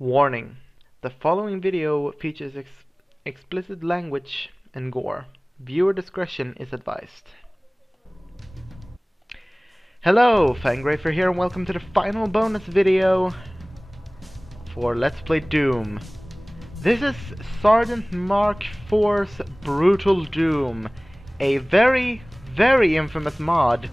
Warning: The following video features ex explicit language and gore. Viewer discretion is advised. Hello, Fangrafer here and welcome to the final bonus video for Let's Play Doom. This is Sergeant Mark IV's Brutal Doom, a very, very infamous mod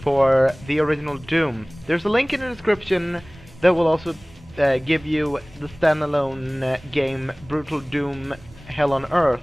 for the original Doom. There's a link in the description that will also uh, give you the standalone uh, game Brutal Doom Hell on Earth,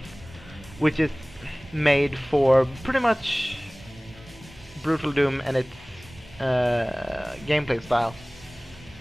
which is made for pretty much Brutal Doom and its uh, gameplay style.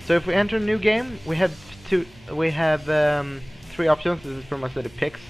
So if we enter a new game, we have two, we have um, three options. This is pretty much the picks,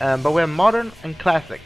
um, but we have modern and classic.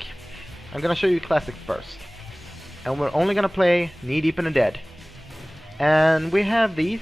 I'm gonna show you classic first, and we're only gonna play Knee Deep in the Dead. And we have these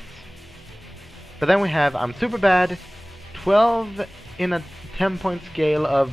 but then we have I'm Super Bad, 12 in a 10 point scale of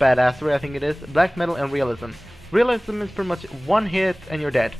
badassery, I think it is, black metal and realism. Realism is pretty much one hit and you're dead.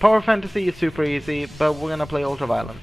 Power fantasy is super easy, but we're gonna play ultraviolence.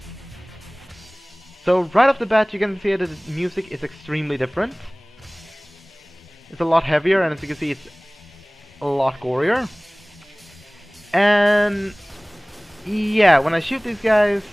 So right off the bat you can see that the music is extremely different. It's a lot heavier and as you can see it's a lot gorier. And yeah, when I shoot these guys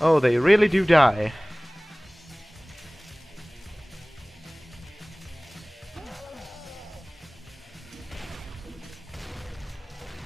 Oh, they really do die.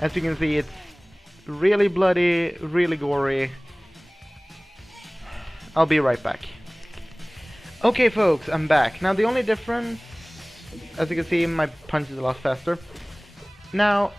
As you can see, it's really bloody, really gory. I'll be right back. Okay folks, I'm back. Now the only difference, as you can see, my punch is a lot faster. Now,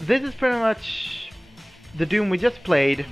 this is pretty much the Doom we just played,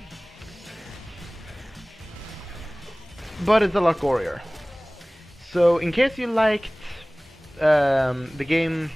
but it's a lot gorier. So in case you liked um, the game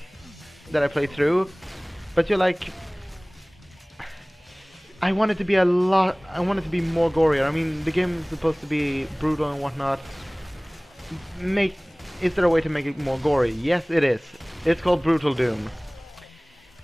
that I played through, but you're like, I want it to be a lot, I want it to be more gorier. I mean, the game is supposed to be brutal and whatnot. Make, is there a way to make it more gory? Yes, it is. It's called Brutal Doom.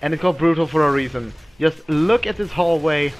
And it's called Brutal for a reason. Just look at this hallway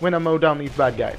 when I mow down these bad guys.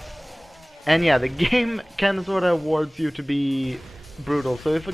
And yeah, the game of sort of awards you to be brutal. So if a,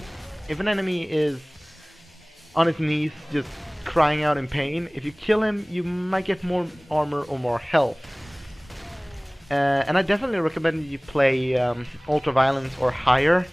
if an enemy is on his knees just crying out in pain, if you kill him, you might get more armor or more health. Uh, and I definitely recommend you play um, Ultra Violence or higher.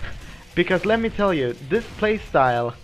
because let me tell you, this playstyle,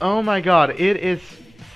oh my god, it is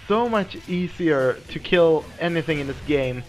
so much easier to kill anything in this game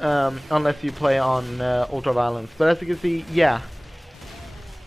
um, unless you play on uh, ultra violence. But as you can see, yeah,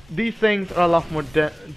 these things are a lot more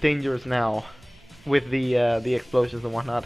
dangerous now with the uh, the explosions and whatnot.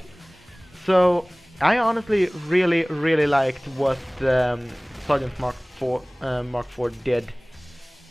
So I honestly really really liked what um, Sergeant Mark IV uh, Mark IV did.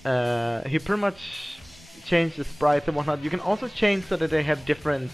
Uh, he pretty much changed the sprites and whatnot. You can also change so that they have different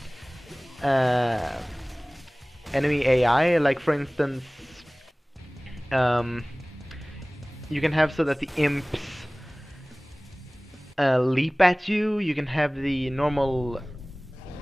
uh, enemy AI. Like for instance. Um, you can have so that the imps uh, leap at you. You can have the normal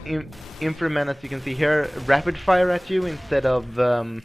imp as you can see here, rapid fire at you instead of um,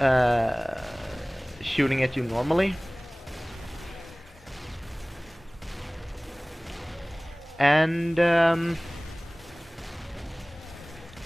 uh, shooting at you normally. And um,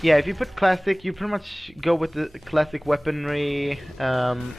yeah, if you put classic, you pretty much go with the classic weaponry. Um,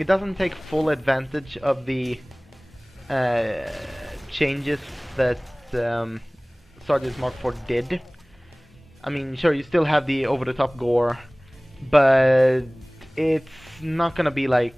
it doesn't take full advantage of the uh, changes that um, Sergeant Mark IV did. I mean, sure, you still have the over-the-top gore, but it's not gonna be like...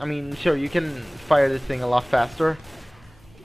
I mean, sure, you can fire this thing a lot faster,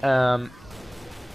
um,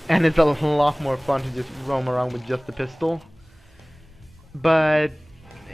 and it's a lot more fun to just roam around with just a pistol, but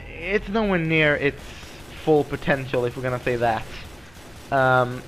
it's nowhere near its full potential, if we're gonna say that. Um,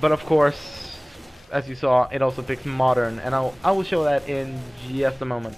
but of course, as you saw, it also picks modern, and I'll, I will show that in just a moment.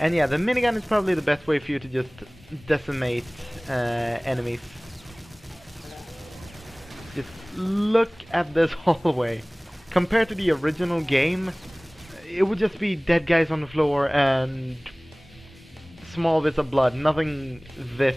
And yeah, the minigun is probably the best way for you to just decimate uh, enemies. Just look at this hallway. Compared to the original game, it would just be dead guys on the floor and small bits of blood, nothing this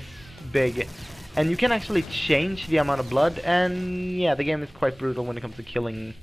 big. And you can actually change the amount of blood, and yeah, the game is quite brutal when it comes to killing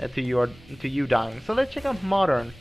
uh, to your to you dying. So let's check out modern.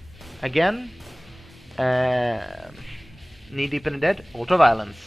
Again, uh, knee deep in the dead, ultra violence.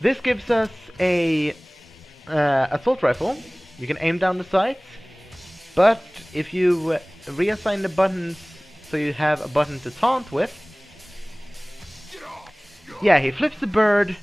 This gives us a uh, assault rifle. You can aim down the sights, but if you uh, reassign the buttons so you have a button to taunt with, yeah, he flips the bird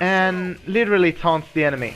and literally taunts the enemy.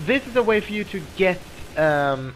This is a way for you to get um,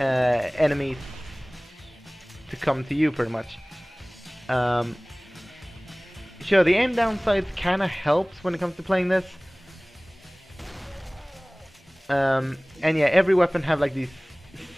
uh, enemies to come to you, pretty much. Um, sure, the aim down sights kind of helps when it comes to playing this. Um, and yeah, every weapon have like these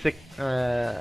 sec uh,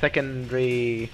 secondary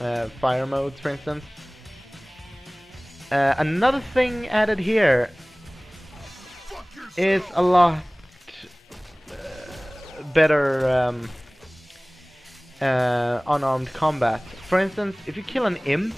uh, fire modes, for instance. Uh, another thing added here is a lot uh, better um, uh, unarmed combat. For instance, if you kill an imp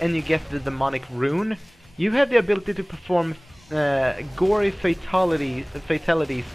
and you get the demonic rune, you have the ability to perform uh, gory fatalities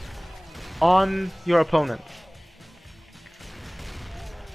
on your opponents.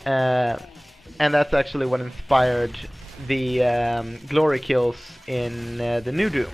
Uh, and that's actually what inspired the um, glory kills in uh, the new Doom.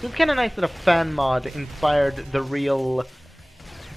So it's kind of nice that a fan mod inspired the real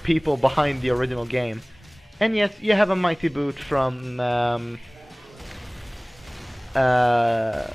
people behind the original game. And yes, you have a mighty boot from um, uh,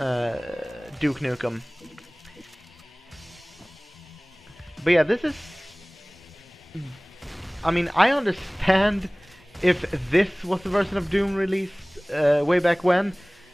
uh, Duke Nukem. But yeah, this is... I mean, I understand if this was the version of Doom released uh, way back when,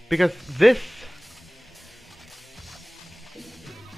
because this...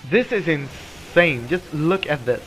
This is insane. Just look at this.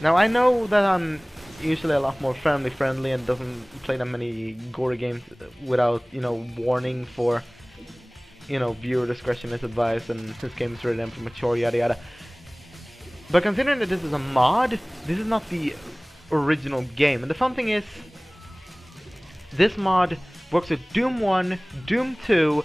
Now I know that I'm usually a lot more family friendly and doesn't play that many gore games without, you know, warning for, you know, viewer discretion is advised and this game is rated M for mature, yada yada. But considering that this is a mod, this is not the original game. And the fun thing is, this mod works with Doom 1, Doom 2,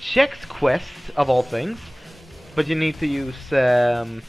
Chex Quest, of all things, but you need to use, um,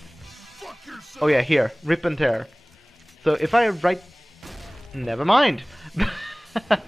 oh yeah, here, Rip and Tear. So if I write, never mind. but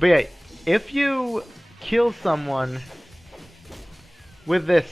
yeah, if you kill someone with this,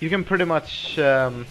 you can pretty much um,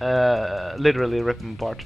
uh, literally rip them apart.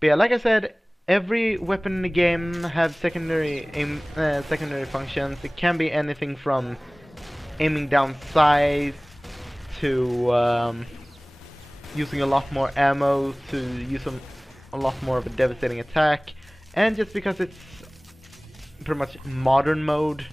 But yeah, like I said, every weapon in the game has secondary aim, uh, secondary functions. It can be anything from aiming down sights to um, using a lot more ammo to use a lot more of a devastating attack. And just because it's pretty much modern mode,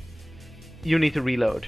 you need to reload.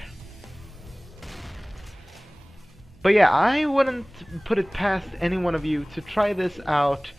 But yeah, I wouldn't put it past any one of you to try this out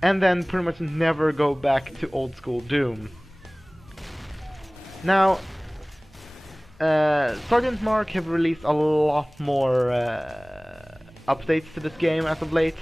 and then pretty much never go back to old school Doom. Now, uh, Sergeant Mark have released a lot more uh, updates to this game as of late.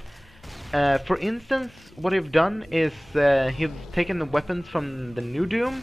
Uh, for instance, what they've done is uh, he's taken the weapons from the new Doom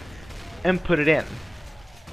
and put it in.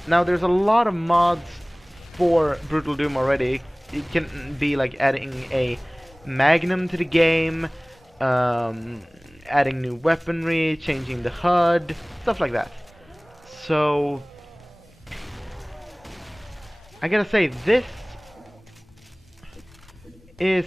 Now there's a lot of mods for Brutal Doom already, it can be like adding a magnum to the game, um, adding new weaponry, changing the HUD, stuff like that. So, I gotta say, this is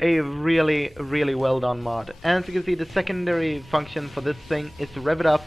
a really, really well done mod. And as you can see, the secondary function for this thing is to rev it up.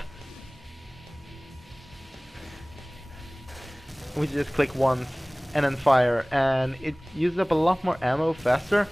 We just click once and then fire and it uses up a lot more ammo faster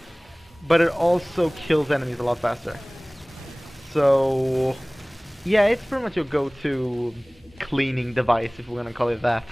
but it also kills enemies a lot faster. So yeah it's pretty much your go-to cleaning device if we're gonna call it that.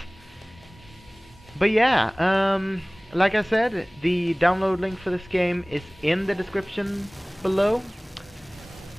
But yeah um, like I said the download link for this game is in the description below.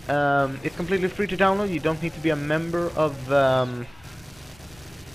Um, it's completely free to download. You don't need to be a member of um,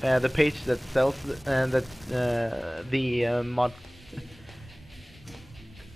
uh, the page that sells uh, that uh, the uh, mod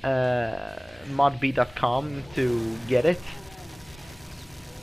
uh, moddb.com to get it.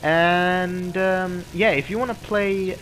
And um, yeah, if you want to play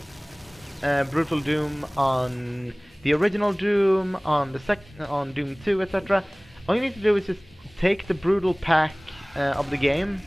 uh, Brutal Doom on the original Doom, on the sec on Doom 2, etc., all you need to do is just take the Brutal pack of the game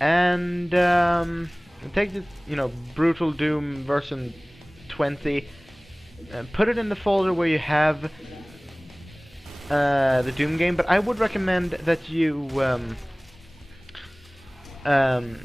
and um, take this, you know, Brutal Doom version 20, and put it in the folder where you have uh, the Doom game, but I would recommend that you um, um,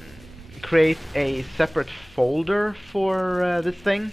create a separate folder for uh, this thing.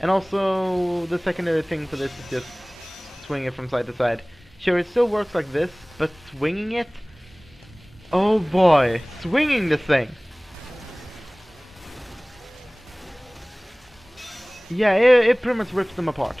And also, the secondary thing for this is just swing it from side to side. Sure, it still works like this, but swinging it... Oh boy, swinging this thing! Yeah, it, it pretty much rips them apart.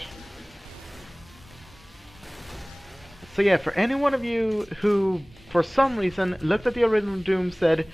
So yeah, for any one of you who, for some reason, looked at the original Doom said,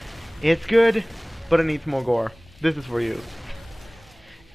it's good, but it needs more gore, this is for you.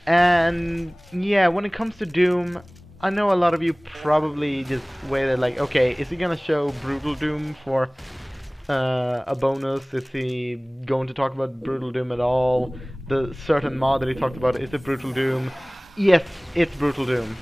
And yeah, when it comes to Doom, I know a lot of you probably just waited like, okay, is he gonna show Brutal Doom for uh, a bonus? Is he going to talk about Brutal Doom at all? The certain mod that he talked about, is it Brutal Doom? Yes, it's Brutal Doom.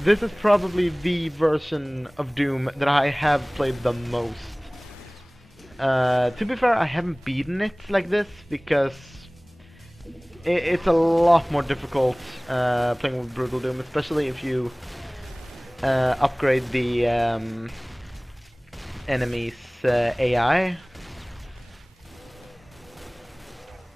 this is probably the version of Doom that I have played the most. Uh, to be fair, I haven't beaten it like this because it, it's a lot more difficult uh, playing with Brutal Doom, especially if you uh, upgrade the um, enemy's uh, AI.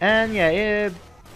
And yeah, it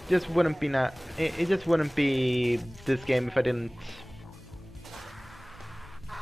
just wouldn't be not. It, it just wouldn't be this game if I didn't.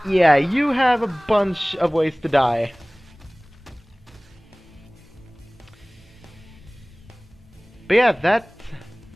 Yeah, you have a bunch of ways to die. But yeah, that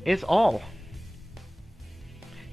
is all.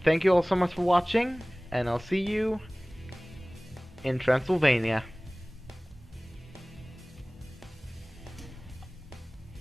Thank you all so much for watching, and I'll see you in Transylvania.